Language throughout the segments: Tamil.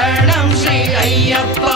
சரணம் ஸ்ரீ ஐயப்பா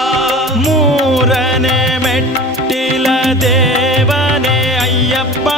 மூரனே மெட்டில தேவனே ஐயப்பா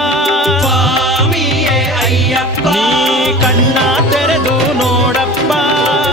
சுவாமியே ஐயப்பா நீ கண்ணா ತೆರೆದು ನೋಡಪ್ಪ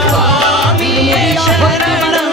ಸ್ವಾಮಿಯೇ ಶರಣಂ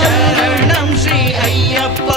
ಶರಣಂ ಶ್ರೀ ಅಯ್ಯಪ್ಪ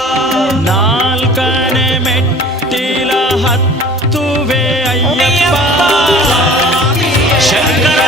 ನಾಲ್ಕನೇ ಮೆಟ್ಟಿಲ ಹತ್ತುವೆ ಅಯ್ಯಪ್ಪ ಶಂಕರ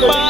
Bye.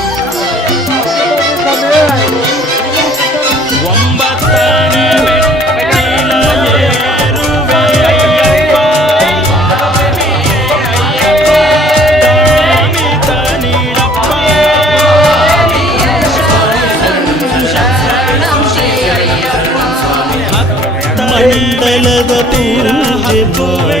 ಕೋವೇ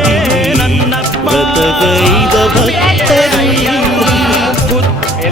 ನನ್ನಪ್ಪ ಕೈದ ಭಕ್ತರು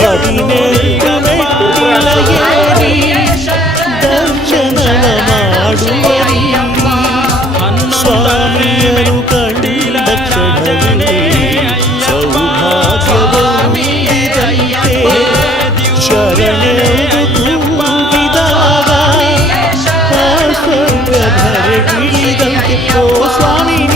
ಹದಿನೇ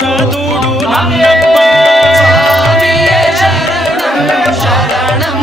ದೂಡು ನಮ್ಮ ಶರಣಂ ಶರಣಂ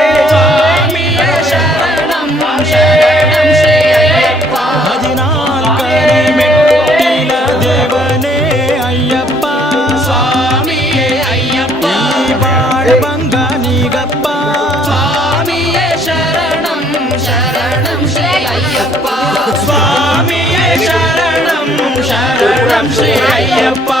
சுவாமியே சரணம் சரணம் ஸ்ரீ ஐயப்பா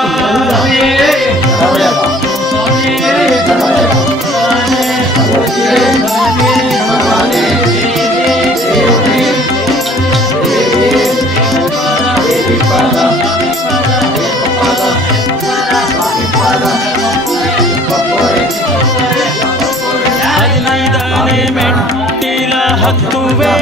ಹತ್ತುವೆ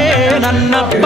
ನನ್ನಪ್ಪ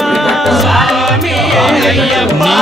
ஐயப்பா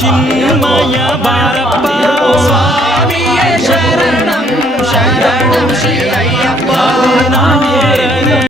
சின்மய பாரப்பா சுவாமியே சரணம் சரணம் ஸ்ரீ ஐயப்பா.